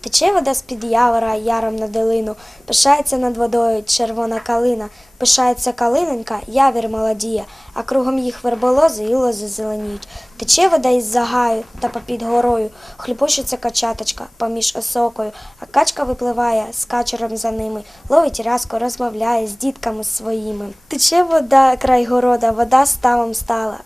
Тече вода з-під явора яром на долину, пишається над водою червона калина, пишається калиненька, явір молодіє, а кругом їх верболози і лози зеленіють. Тече вода із загаю та попід горою, хлюпочеться качаточка поміж осокою, а качка випливає з качером за ними, ловить рязко, розмовляє з дітками своїми. Тече вода край города, вода ставом стала.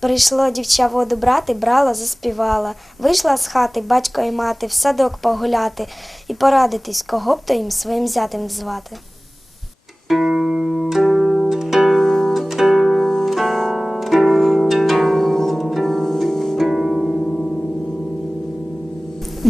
Прийшло дівча воду брати, брала, заспівала. Вийшла з хати батько і мати в садок погуляти і порадитись, кого б то їм своїм зятем звати. –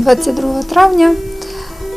22 травня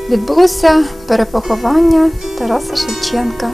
відбулося перепоховання Тараса Шевченка.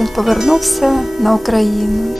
Він повернувся на Україну.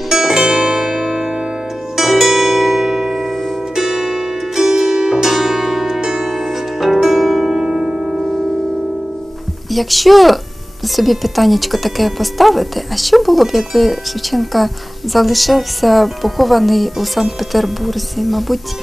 Якщо собі питаннячко таке поставити, а що було б, якби Шевченка залишився похований у Санкт-Петербурзі? Мабуть,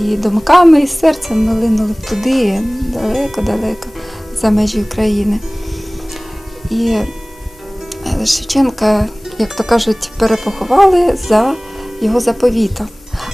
і думками, і серцем ми линули туди, далеко-далеко за межі України. І е, Шевченка, як то кажуть, перепоховали за його заповітом.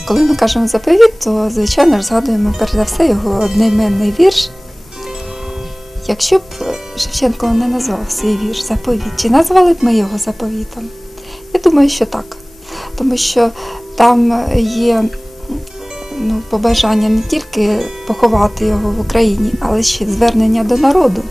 Коли ми кажемо заповіт, то звичайно ж згадуємо перш за все його одноіменний вірш. Якщо б Шевченко не назвав свій вірш заповіт, чи назвали б ми його заповітом? Я думаю, що так. Тому що там є ну, побажання не тільки поховати його в Україні, але ще звернення до народу.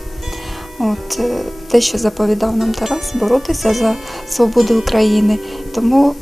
От, е, те, що заповідав нам Тарас, боротися за свободу України. Тому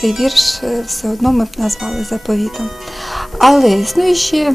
цей вірш е, все одно ми б назвали заповітом. Але існує ще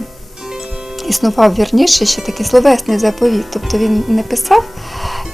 існував вірніше ще такий словесний заповіт, тобто він не писав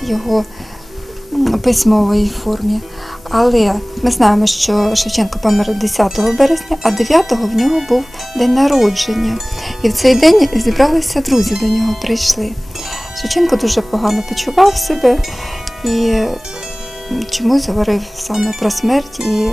його письмовій формі. Але ми знаємо, що Шевченко помер 10 березня, а 9-го в нього був день народження. І в цей день зібралися друзі до нього прийшли. Шевченко дуже погано почував себе і чомусь говорив саме про смерть. І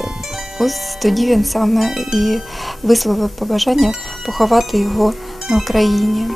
ось тоді він саме і висловив побажання поховати його на Україні.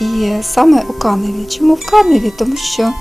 І саме у Каневі. Чому в Каневі? Тому що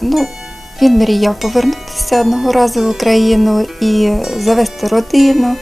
ну, він мріяв повернутися одного разу в Україну і завести родину.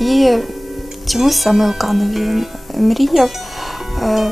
І чомусь саме у Каневі він мріяв, е,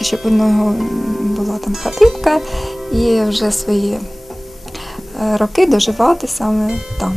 щоб у нього була там хатинка і вже свої е, роки доживати саме там.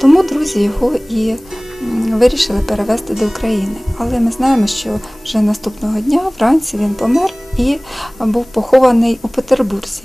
Тому друзі його і вирішили перевезти до України. Але ми знаємо, що вже наступного дня вранці він помер і був похований у Петербурзі.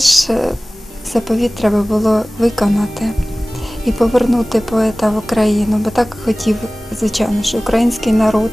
Але ж е, заповіт треба було виконати і повернути поета в Україну, бо так хотів, звичайно, що український народ,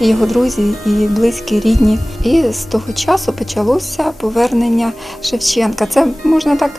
і його друзі, і близькі, рідні. І з того часу почалося повернення Шевченка. Це можна так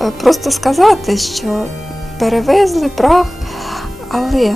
е, просто сказати, що перевезли прах, але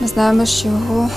ми знаємо, що його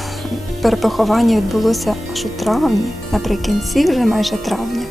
перепоховання відбулося аж у травні, наприкінці вже майже травня.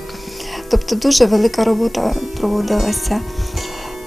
Тобто дуже велика робота проводилася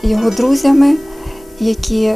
його друзями, які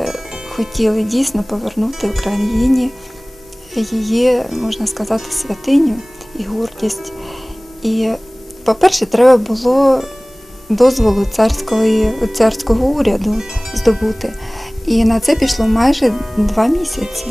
хотіли дійсно повернути Україні її, можна сказати, святиню і гордість. І, по-перше, треба було дозволу царської, царського уряду здобути. І на це пішло майже два місяці.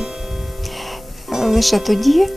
Лише тоді е,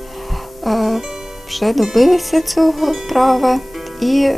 вже добилися цього права і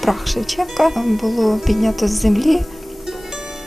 прах Шевченка було піднято з землі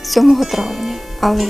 7 травня, але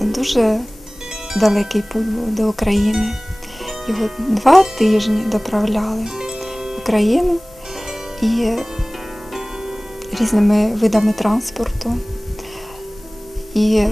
дуже далекий путь був до України. Його два тижні доправляли в Україну і різними видами транспорту, і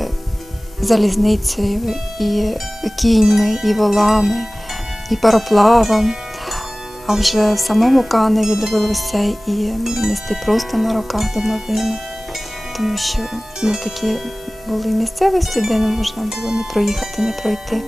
залізницею, і кіньми, і волами, і пароплавом. А вже в самому Каневі довелося і нести просто на руках домовину, тому що ну, такі були місцевості, де не можна було не проїхати, не пройти.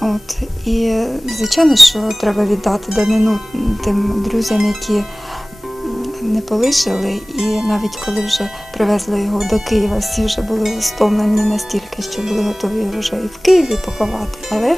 От. І звичайно, що треба віддати данину тим друзям, які не полишили. І навіть коли вже привезли його до Києва, всі вже були стомлені настільки, що були готові вже і в Києві поховати. Але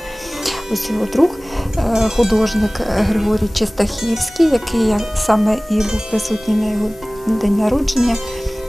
ось його друг, е, художник Григорій Чистахівський, який саме і був присутній на його день народження,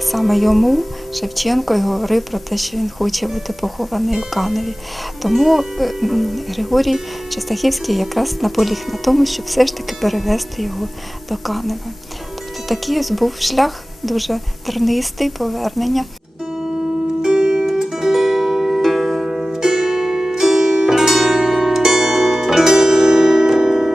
саме йому Шевченко й говорив про те, що він хоче бути похований у Каневі. Тому е, Григорій Чистахівський якраз наполіг на тому, щоб все ж таки перевести його до Канева. Тобто такий ось був шлях дуже тернистий повернення.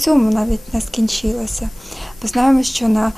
Цьому навіть не скінчилося. Ми знаємо, що на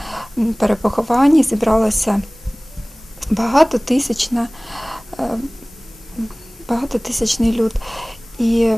перепохованні зібралося багатотисячна, е, багатотисячний люд. І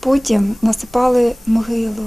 потім насипали могилу.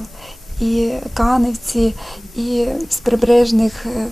І канівці, і з прибережних е,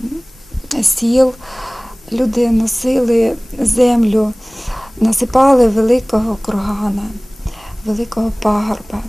сіл люди носили землю, насипали великого кургана, великого пагорба.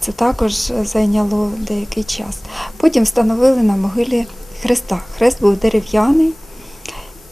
Це також зайняло деякий час. Потім встановили на могилі Христа. Хрест був дерев'яний,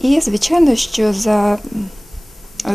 і, звичайно, що за,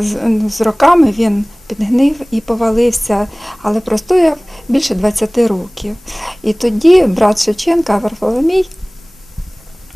з, з роками він підгнив і повалився, але простояв більше 20 років. І тоді брат Шевченка Варфоломій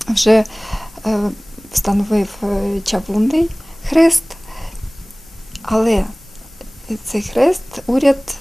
вже е, встановив е, чавунний хрест, але цей хрест уряд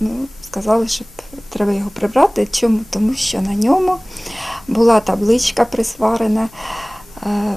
ну, сказали, що треба його прибрати. Чому? Тому що на ньому була табличка присварена е,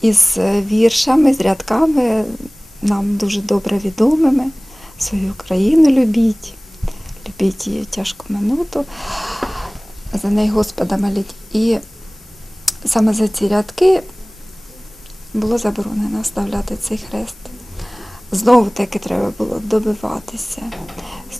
із віршами, з рядками, нам дуже добре відомими. Свою країну любіть, любіть її тяжку минуту, за неї Господа моліть. І саме за ці рядки було заборонено вставляти цей хрест. Знову таки треба було добиватися.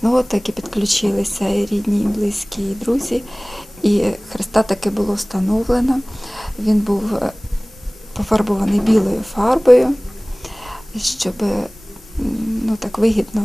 Знову таки підключилися і рідні, і близькі, і друзі. І Христа таки було встановлено. Він був е, пофарбований білою фарбою, щоб ну, так вигідно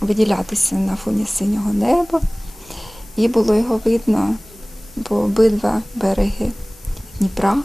виділятися на фоні синього неба. І було його видно по обидва береги Дніпра.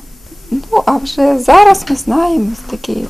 Ну, а вже зараз ми знаємо такий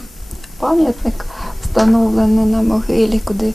пам'ятник встановлений на могилі, куди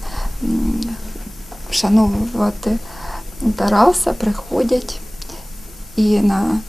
вшановувати Тараса приходять і на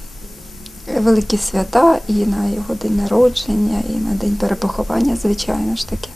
великі свята, і на його день народження, і на день перепоховання, звичайно ж таки.